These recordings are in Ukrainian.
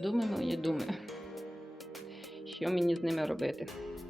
Думаю мої думаю, Що мені з ними робити?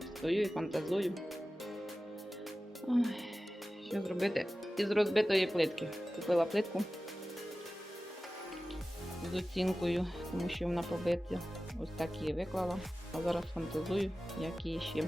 Стою і фантазую. Ой, Що зробити? Із розбитої плитки. Купила плитку з оцінкою, тому що вона побита. Ось так її виклала. А зараз фантазую, як її ще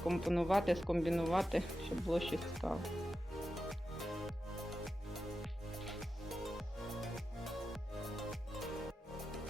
скомпонувати, скомбінувати, щоб було щось цікаве.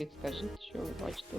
Підскажіть, що ви бачите,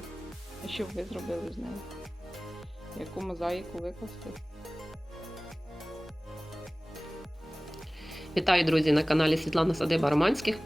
що ви зробили з нею? Яку мозаїку викласти? Вітаю, друзі, на каналі Світлана Садиба Романських.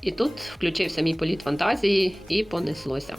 І тут включився мій політ фантазії і понеслося.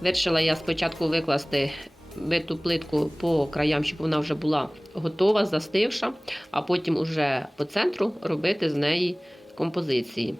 Вирішила я спочатку викласти биту плитку по краям, щоб вона вже була готова, застивша, а потім уже по центру робити з неї композиції.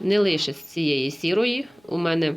Не лише з цієї сірої. У мене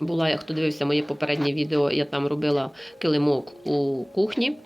була, як хто дивився моє попереднє відео, я там робила килимок у кухні.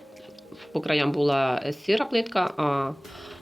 По краям була сіра плитка, а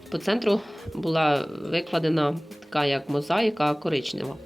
по центру була викладена така як мозаїка коричнева.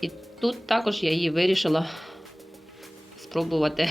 І тут також я її вирішила спробувати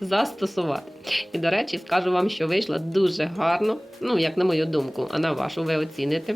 застосувати. І, до речі, скажу вам, що вийшла дуже гарно, ну, як на мою думку, а на вашу ви оціните.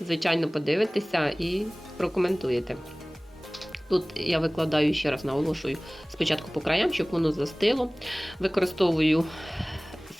Звичайно, подивитеся і прокоментуєте. Тут я викладаю ще раз наголошую спочатку по краям, щоб воно застило. Використовую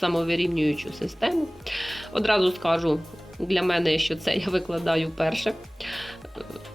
самовирівнюючу систему. Одразу скажу для мене, що це я викладаю перше.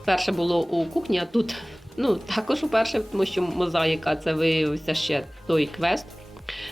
Перше було у кухні, а тут ну, також уперше, тому що мозаїка це виявився ще той квест.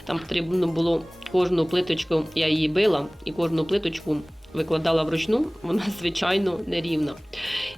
Там потрібно було кожну плиточку, я її била, і кожну плиточку викладала вручну, вона, звичайно, нерівна.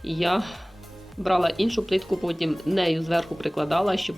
І я брала іншу плитку, потім нею зверху прикладала, щоб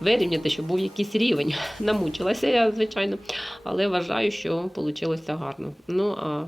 вирівняти, щоб був якийсь рівень. Намучилася я, звичайно, але вважаю, що вийшло гарно. Ну, а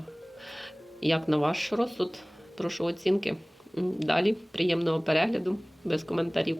як на ваш розсуд, прошу оцінки. Далі приємного перегляду, без коментарів.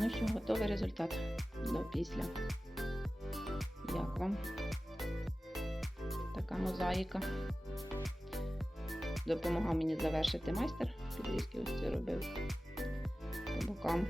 Ну що, готовий результат до після. Як вам? Така мозаїка. Допомагав мені завершити майстер. Підрізки ось це робив по бокам.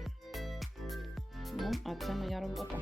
Ну, а це моя робота.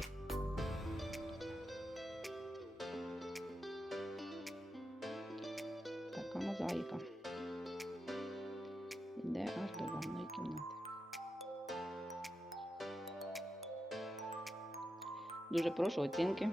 Дуже прошу оцінки,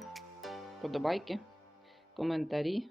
подобайки, коментарі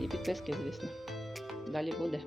і підписки, звісно. Далі буде.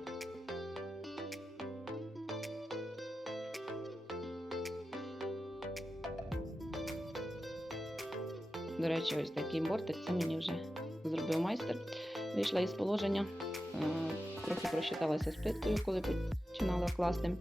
До речі, ось такий бортик, це мені вже зробив майстер. Вийшла із положення, е, трохи просчиталася з плиткою, коли починала класти.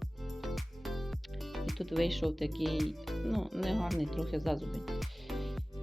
І тут вийшов такий, ну, негарний трохи зазубень.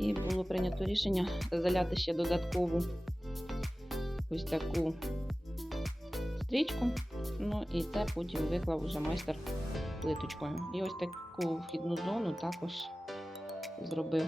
І було прийнято рішення заляти ще додаткову ось таку стрічку. Ну і це потім виклав уже майстер плиточкою. І ось таку вхідну зону також зробив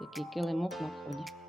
такий килимок на вході.